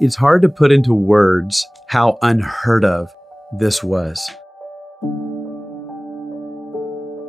It's hard to put into words how unheard of this was.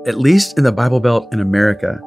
At least in the Bible Belt in America,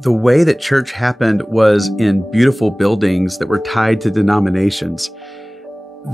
the way that church happened was in beautiful buildings that were tied to denominations.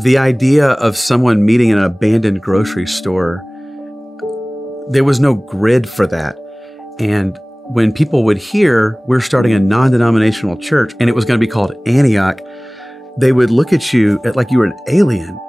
The idea of someone meeting in an abandoned grocery store, there was no grid for that. And when people would hear we're starting a non denominational church and it was going to be called Antioch, they would look at you like you were an alien.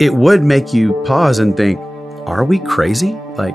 It would make you pause and think, are we crazy? Like,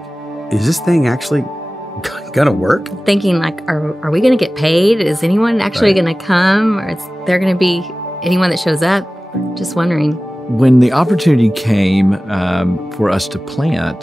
is this thing actually gonna work? Thinking like, are, are we gonna get paid? Is anyone actually right. gonna come? Or is there gonna be anyone that shows up? Just wondering. When the opportunity came um, for us to plant,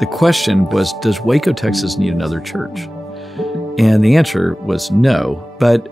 the question was Does Waco, Texas need another church? And the answer was no. But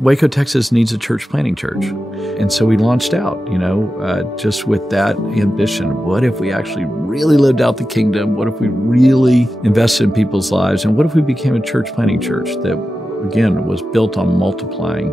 Waco, Texas needs a church planting church. And so we launched out, you know, uh, just with that ambition. What if we actually really lived out the kingdom? What if we really invested in people's lives? And what if we became a church planting church that, again, was built on multiplying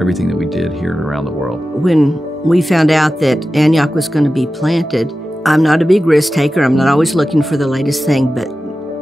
everything that we did here and around the world? When we found out that Antioch was going to be planted, I'm not a big risk taker. I'm not always looking for the latest thing, but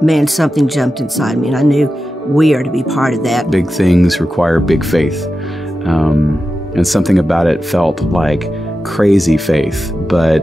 man, something jumped inside me, and I knew we are to be part of that. Big things require big faith. Um, and something about it felt like crazy faith, but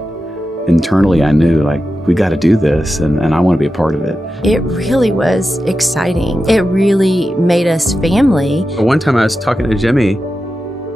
internally I knew like we got to do this and, and I want to be a part of it. It really was exciting. It really made us family. One time I was talking to Jimmy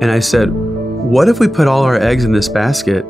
and I said, What if we put all our eggs in this basket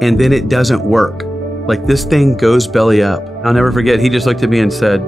and then it doesn't work? Like this thing goes belly up. I'll never forget, he just looked at me and said,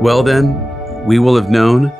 Well, then, we will have known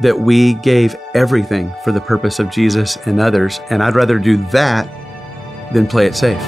that we gave everything for the purpose of Jesus and others, and I'd rather do that than play it safe.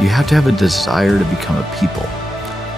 You have to have a desire to become a people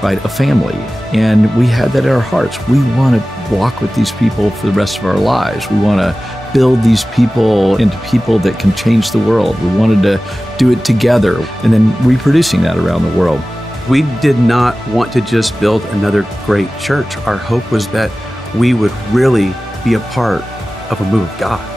right? A family. And we had that in our hearts. We want to walk with these people for the rest of our lives. We want to build these people into people that can change the world. We wanted to do it together and then reproducing that around the world. We did not want to just build another great church. Our hope was that we would really be a part of a move of God.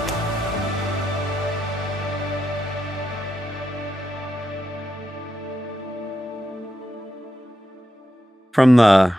From the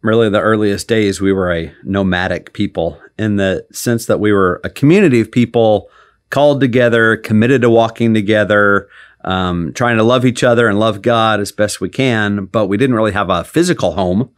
really the earliest days, we were a nomadic people in the sense that we were a community of people called together, committed to walking together, um, trying to love each other and love God as best we can, but we didn't really have a physical home.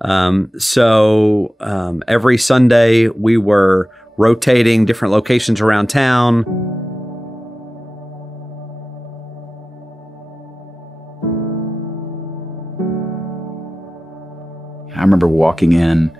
Um, so um, every Sunday we were rotating different locations around town I remember walking in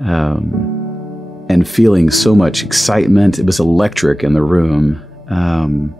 um, and feeling so much excitement. It was electric in the room. Um,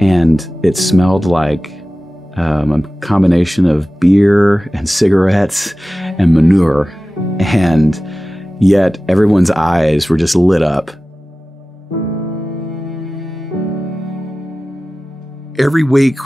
and it smelled like um, a combination of beer and cigarettes and manure. And yet everyone's eyes were just lit up. Every week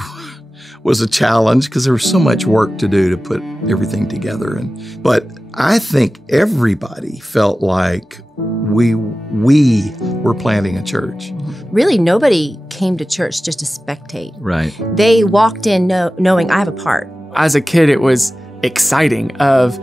was a challenge because there was so much work to do to put everything together. And but I think everybody felt like we we were planting a church. Really, nobody came to church just to spectate. Right. They walked in know, knowing I have a part. As a kid, it was exciting. Of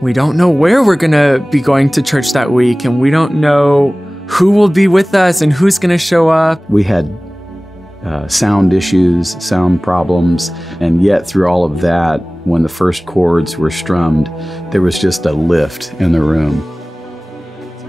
we don't know where we're gonna be going to church that week, and we don't know who will be with us and who's gonna show up. We had uh, sound issues, sound problems, and yet through all of that, when the first chords were strummed, there was just a lift in the room.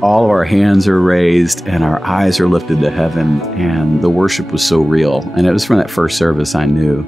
All of our hands are raised and our eyes are lifted to heaven, and the worship was so real. And it was from that first service I knew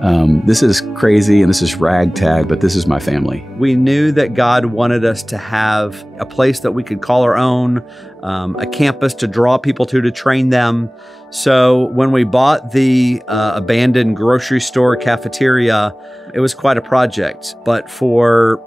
um, this is crazy and this is ragtag, but this is my family. We knew that God wanted us to have a place that we could call our own, um, a campus to draw people to, to train them. So when we bought the uh, abandoned grocery store cafeteria, it was quite a project. But for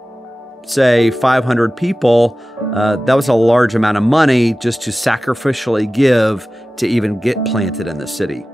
say 500 people, uh, that was a large amount of money just to sacrificially give to even get planted in the city.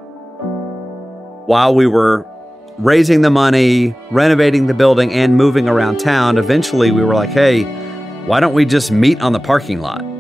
While we were raising the money, renovating the building, and moving around town, eventually we were like, hey, why don't we just meet on the parking lot?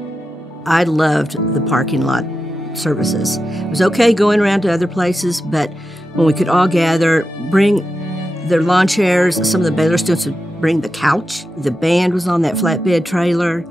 I loved the parking lot services. It was okay going around to other places, but when we could all gather, bring their lawn chairs, some of the Baylor students would bring the couch. The band was on that flatbed trailer,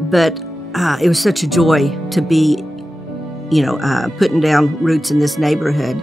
but uh, it was such a joy to be, you know, uh, putting down roots in this neighborhood.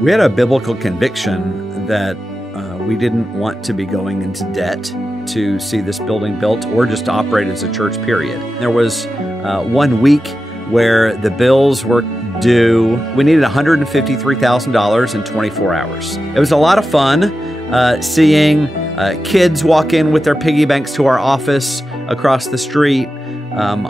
We had a biblical conviction that uh, we didn't want to be going into debt to see this building built or just to operate as a church, period. There was uh, one week where the bills were due. We needed $153,000 in 24 hours. It was a lot of fun uh, seeing uh, kids walk in with their piggy banks to our office across the street um,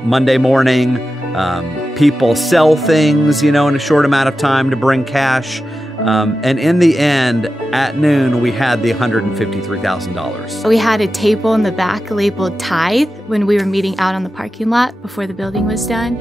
Monday morning. Um, people sell things, you know, in a short amount of time to bring cash. Um, and in the end, at noon, we had the $153,000. We had a table in the back labeled tithe when we were meeting out on the parking lot before the building was done.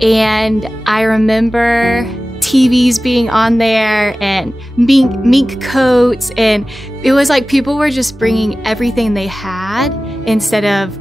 And I remember TVs being on there and mink, mink coats. And it was like people were just bringing everything they had instead of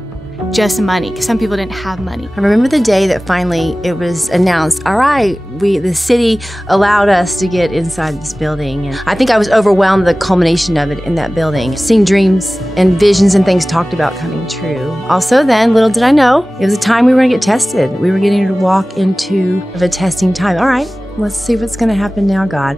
just money because some people didn't have money. I remember the day that finally it was announced, all right, we the city allowed us to get inside this building. And I think I was overwhelmed the culmination of it in that building. Seeing dreams and visions and things talked about coming true. Also then, little did I know, it was a time we were gonna get tested. We were getting to walk into a testing time. All right, let's see what's gonna happen now, God.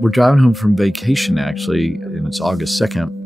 We're driving home from vacation actually, and it's August 2nd.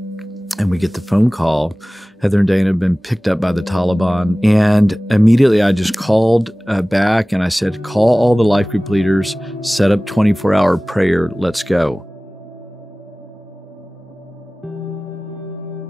And we get the phone call. Heather and Dayna have been picked up by the Taliban. And immediately I just called uh, back and I said, call all the life group leaders, set up 24 hour prayer, let's go.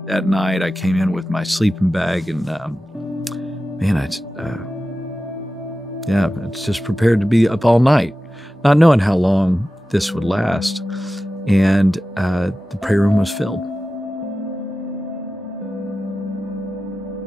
That night I came in with my sleeping bag and um, man, I, uh, yeah, it's just prepared to be up all night, not knowing how long this would last. And uh, the prayer room was filled.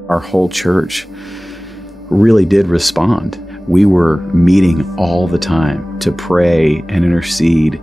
Our whole church really did respond. We were meeting all the time to pray and intercede.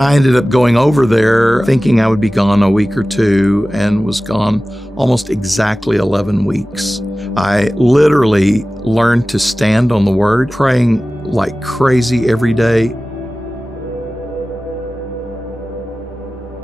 I ended up going over there thinking I would be gone a week or two and was gone almost exactly 11 weeks. I literally learned to stand on the word, praying like crazy every day.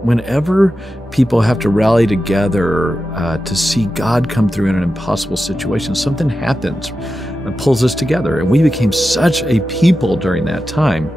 Whenever people have to rally together uh, to see God come through in an impossible situation, something happens and pulls us together. And we became such a people during that time.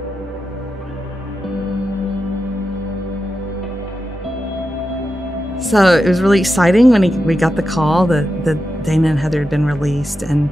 So it was really exciting when he, we got the call that, that Dayna and Heather had been released and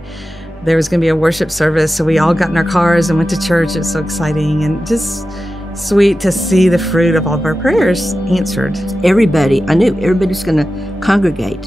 there was going to be a worship service. So we all got in our cars and went to church. It was so exciting and just sweet to see the fruit of all of our prayers answered. Everybody, I knew everybody's going to congregate,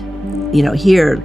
you know, here,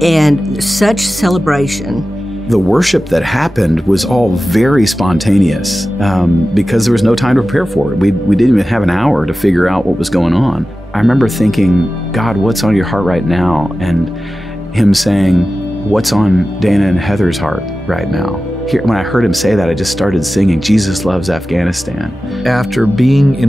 and such celebration. The worship that happened was all very spontaneous um, because there was no time to prepare for it. We, we didn't even have an hour to figure out what was going on. I remember thinking, God, what's on your heart right now? And Him saying, What's on Dayna and Heather's heart right now? Here, when I heard him say that, I just started singing, Jesus Loves Afghanistan. After being in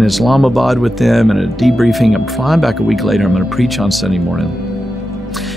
Islamabad with them and a debriefing, I'm flying back a week later. I'm going to preach on Sunday morning.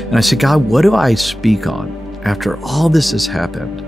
And I said, God, what do I speak on after all this has happened?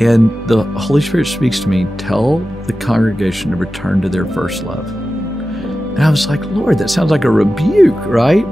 And the Holy Spirit speaks to me, tell the congregation to return to their first love. And I was like, Lord, that sounds like a rebuke, right?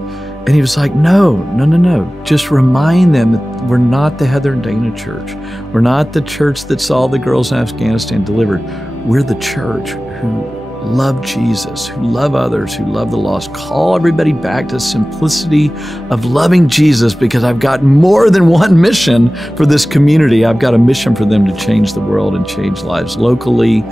And he was like, No, no, no, no. Just remind them that we're not the Heather and Dayna church. We're not the church that saw the girls in Afghanistan delivered. We're the church who love Jesus, who love others, who love the lost. Call everybody back to simplicity of loving Jesus because I've got more than one mission for this community. I've got a mission for them to change the world and change lives locally,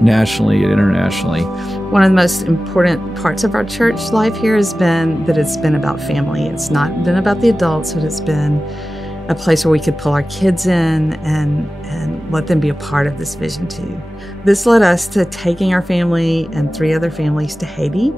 nationally, and internationally. One of the most important parts of our church life here has been that it's been about family. It's not been about the adults, but it's been a place where we could pull our kids in and and let them be a part of this vision too. This led us to taking our family and three other families to Haiti,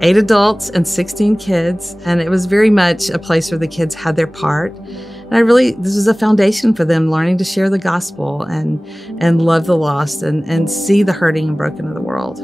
eight adults and 16 kids, and it was very much a place where the kids had their part. And I really this was a foundation for them learning to share the gospel and and love the lost and and see the hurting and broken of the world.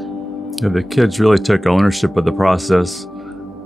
The kids really took ownership of the process.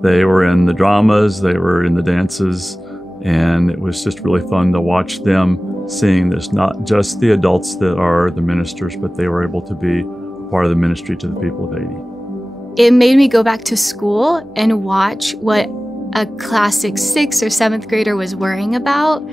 They were in the dramas, they were in the dances, and it was just really fun to watch them seeing this not just the adults that are the ministers, but they were able to be part of the ministry to the people of Haiti. It made me go back to school and watch what a classic sixth or seventh grader was worrying about.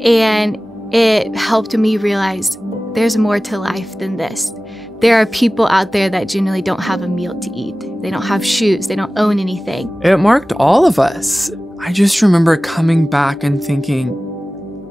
And it helped me realize there's more to life than this. There are people out there that genuinely don't have a meal to eat. They don't have shoes. They don't own anything. It marked all of us. I just remember coming back and thinking,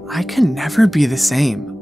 I can never be the same.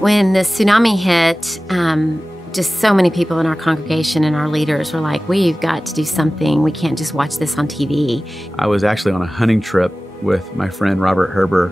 When the tsunami hit, um, just so many people in our congregation and our leaders were like, we've got to do something. We can't just watch this on TV. I was actually on a hunting trip with my friend Robert Herber,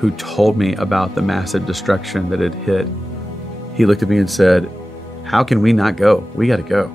who told me about the massive destruction that had hit. He looked at me and said, How can we not go? We got to go.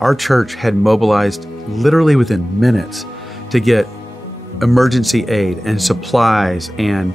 Our church had mobilized literally within minutes to get emergency aid and supplies and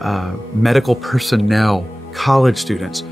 uh, medical personnel college students.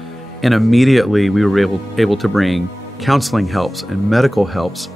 And immediately we were able, able to bring counseling helps and medical helps,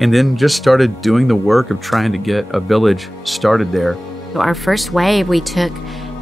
and then just started doing the work of trying to get a village started there. Our first wave we took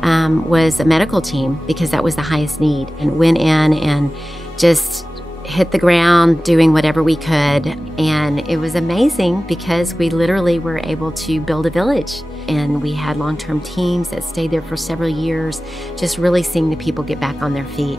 um, was a medical team because that was the highest need, and went in and just hit the ground doing whatever we could. And it was amazing because we literally were able to build a village. And we had long term teams that stayed there for several years, just really seeing the people get back on their feet.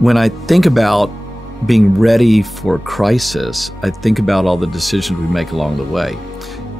When I think about being ready for crisis, I think about all the decisions we make along the way.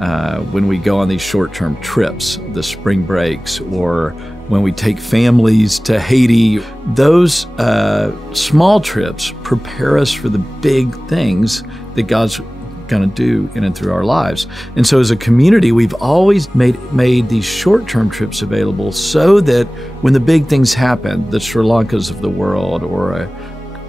Uh, when we go on these short term trips, the spring breaks, or when we take families to Haiti, those uh, small trips prepare us for the big things that God's going to do in and through our lives. And so as a community, we've always made made these short-term trips available so that when the big things happen, the Sri Lankas of the world or a,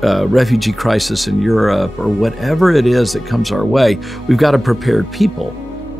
a refugee crisis in Europe or whatever it is that comes our way, we've got a prepared people.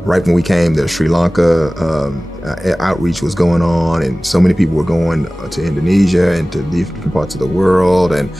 Right when we came, the Sri Lanka um, outreach was going on, and so many people were going to Indonesia and to different parts of the world, and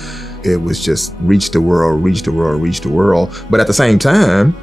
it was just reach the world, reach the world, reach the world. But at the same time,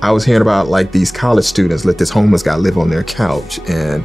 I was hearing about like these college students let this homeless guy live on their couch and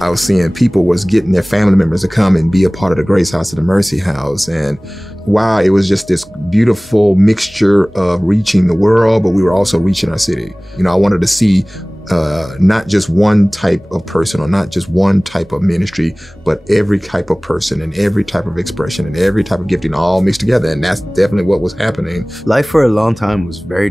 I was seeing people was getting their family members to come and be a part of the Grace House of the Mercy House. And wow, it was just this beautiful mixture of reaching the world, but we were also reaching our city. You know, I wanted to see uh, not just one type of person or not just one type of ministry, but every type of person and every type of expression and every type of gifting all mixed together. And that's definitely what was happening. Life for a long time was very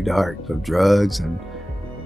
dark of drugs and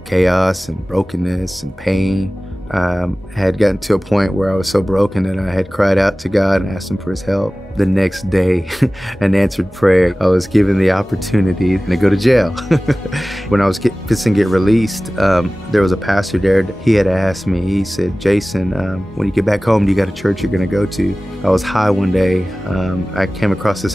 chaos and brokenness and pain um, had gotten to a point where I was so broken that I had cried out to God and asked Him for His help. The next day, an answered prayer, I was given the opportunity to go to jail. when I was get, to get released, um, there was a pastor there. He had asked me, he said, Jason, um, when you get back home, do you got a church you're going to go to? I was high one day. Um, I came across this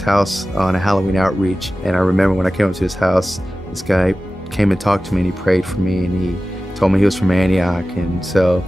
house on a Halloween outreach. And I remember when I came up to this house, this guy came and talked to me and he prayed for me and he told me he was from Antioch, and so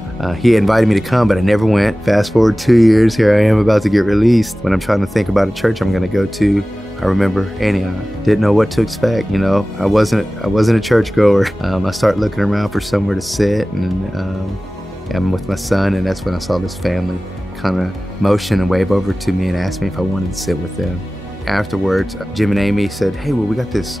uh, he invited me to come, but I never went. Fast forward two years, here I am about to get released. When I'm trying to think about a church I'm going to go to, I remember Antioch. Didn't know what to expect. You know, I wasn't I wasn't a churchgoer. Um, I started looking around for somewhere to sit, and um, I'm with my son, and that's when I saw this family kind of motion and wave over to me and ask me if I wanted to sit with them. Afterwards, Jim and Amy said, "Hey, well, we got this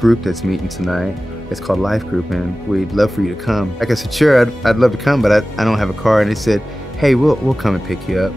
group that's meeting tonight." It's called Life Group, and we'd love for you to come. Like I said, sure, I'd, I'd love to come, but I, I don't have a car. And they said, hey, we'll, we'll come and pick you up.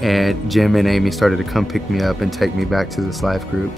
And Jim and Amy started to come pick me up and take me back to this life group.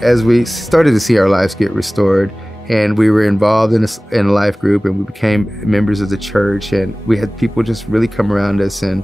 As we started to see our lives get restored, and we were involved in a, in a life group, and we became members of the church, and we had people just really come around us and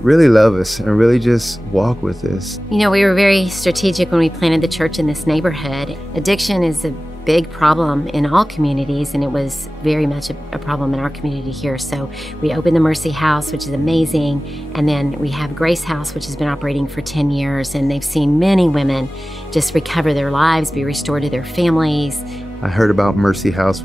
really love us and really just walk with us. You know, we were very strategic when we planted the church in this neighborhood. Addiction is a big problem in all communities, and it was very much a, a, problem in our community here. So we opened the Mercy House, which is amazing, and then we have Grace House, which has been operating for 10 years, and they've seen many women just recover their lives, be restored to their families. I heard about Mercy House,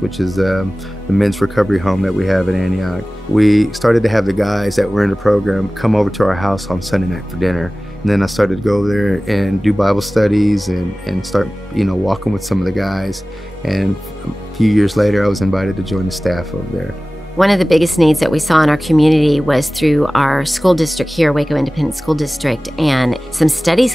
which is um, the men's recovery home that we have in Antioch. We started to have the guys that were in the program come over to our house on Sunday night for dinner. And then I started to go there and do Bible studies and, and start, you know, walking with some of the guys. And a few years later, I was invited to join the staff over there. One of the biggest needs that we saw in our community was through our school district here, Waco Independent School District, and some studies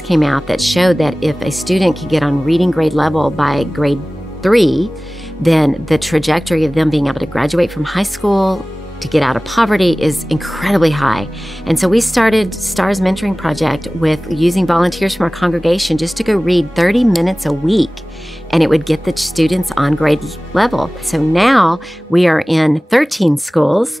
came out that showed that if a student could get on reading grade level by grade three, then the trajectory of them being able to graduate from high school to get out of poverty is incredibly high. And so we started STARS Mentoring Project with using volunteers from our congregation just to go read 30 minutes a week. And it would get the students on grade level. So now we are in 13 schools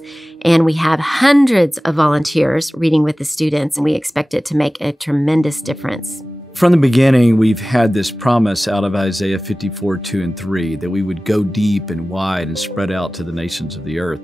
and we have hundreds of volunteers reading with the students, and we expect it to make a tremendous difference. From the beginning, we've had this promise out of Isaiah 54, 2 and 3, that we would go deep and wide and spread out to the nations of the earth.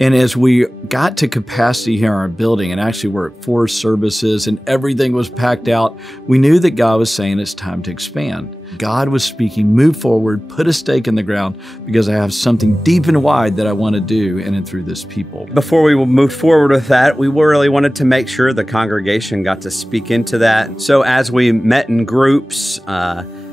And as we got to capacity here in our building, and actually we're at four services and everything was packed out, we knew that God was saying it's time to expand. God was speaking, move forward, put a stake in the ground because I have something deep and wide that I want to do in and through this people. Before we moved forward with that, we really wanted to make sure the congregation got to speak into that. So as we met in groups, uh,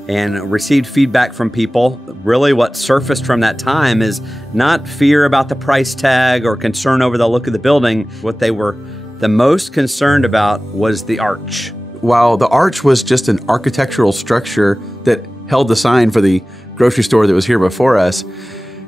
and received feedback from people. Really, what surfaced from that time is not fear about the price tag or concern over the look of the building. What they were the most concerned about was the arch while the arch was just an architectural structure that held the sign for the grocery store that was here before us,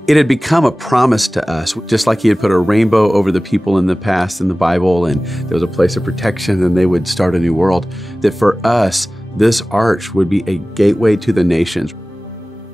it had become a promise to us, just like he had put a rainbow over the people in the past in the Bible, and there was a place of protection, and they would start a new world. That for us, this arch would be a gateway to the nations.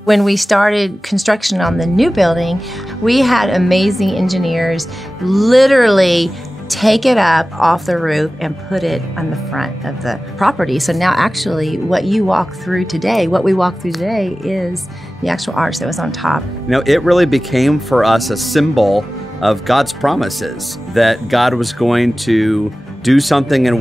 When we started construction on the new building, we had amazing engineers literally take it up off the roof and put it on the front of the property. So now, actually, what you walk through today, what we walk through today, is the actual arch that was on top. You know, it really became for us a symbol of God's promises that God was going to do something in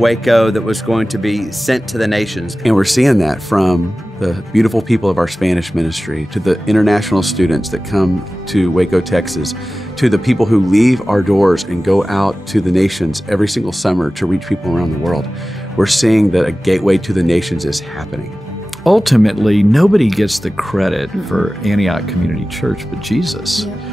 Waco that was going to be sent to the nations. And we're seeing that from the beautiful people of our Spanish ministry to the international students that come to Waco, Texas, to the people who leave our doors and go out to the nations every single summer to reach people around the world. We're seeing that a gateway to the nations is happening. Ultimately, nobody gets the credit for Antioch Community Church but Jesus. Yeah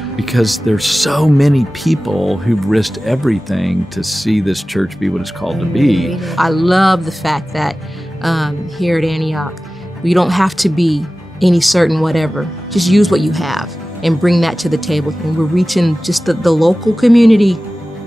because there's so many people who've risked everything to see this church be what it's called to be. I love the fact that um, here at Antioch, you don't have to be any certain whatever. Just use what you have and bring that to the table. And we're reaching just the, the local community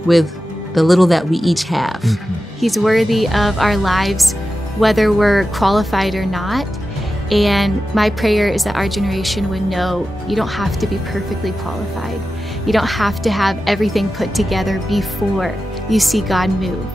with the little that we each have. Mm-hmm. He's worthy of our lives, whether we're qualified or not. And my prayer is that our generation would know you don't have to be perfectly qualified. You don't have to have everything put together before you see God move.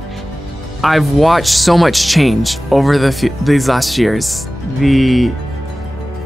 I've watched so much change over the these last years. The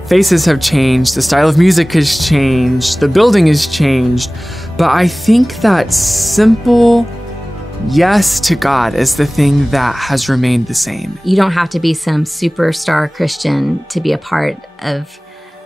faces have changed, the style of music has changed, the building has changed, but I think that simple yes to God is the thing that has remained the same. You don't have to be some superstar Christian to be a part of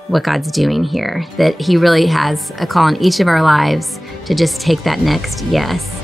what God's doing here. That He really has a call in each of our lives to just take that next yes.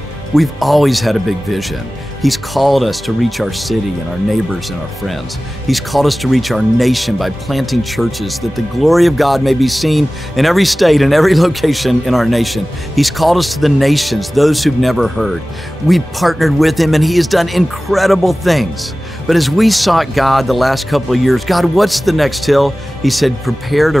We've always had a big vision. He's called us to reach our city and our neighbors and our friends. He's called us to reach our nation by planting churches that the glory of God may be seen in every state and every location in our nation. He's called us to the nations, those who've never heard. We've partnered with Him and He has done incredible things. But as we sought God the last couple of years, God, what's the next hill? He said, prepare to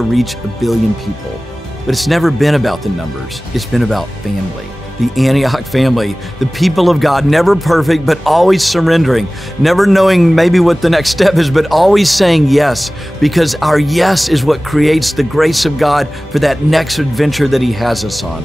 reach a billion people. But it's never been about the numbers, it's been about family the Antioch family, the people of God, never perfect, but always surrendering, never knowing maybe what the next step is, but always saying yes, because our yes is what creates the grace of God for that next adventure that He has us on.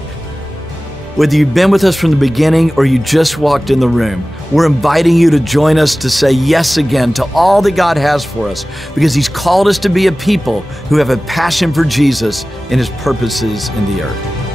Whether you've been with us from the beginning or you just walked in the room, we're inviting you to join us to say yes again to all that God has for us because He's called us to be a people who have a passion for Jesus and His purposes in the earth.